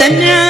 တနာ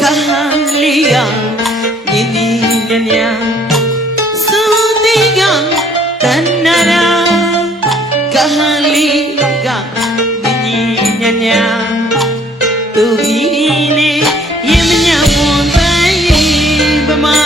ကဟာလီယာညီညီမြညာသုတိကတနာကဟာလီကညီညီမြညာသူကြီးလေးရင်မညာဝန်တိုင်းပမာ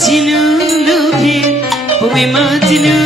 ချီလူလူဖြစ်ဘုမေမချီလူ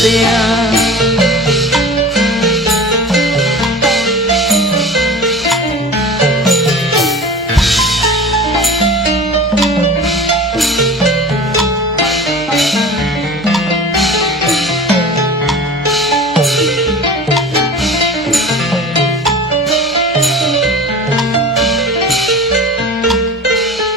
စရာ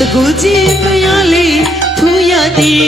တကူကြီးဖျားလေးထူရသည်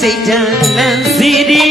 စိတ်ဓာတ်လန့်စီဒီ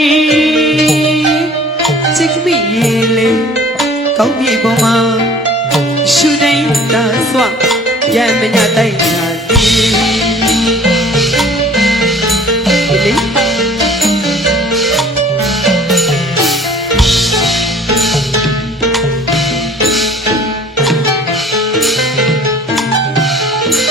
ချစ်မိရေလေကောင်းပြီပေါ်မှာရှူနေတာစွရမညာတိုက်လာသည်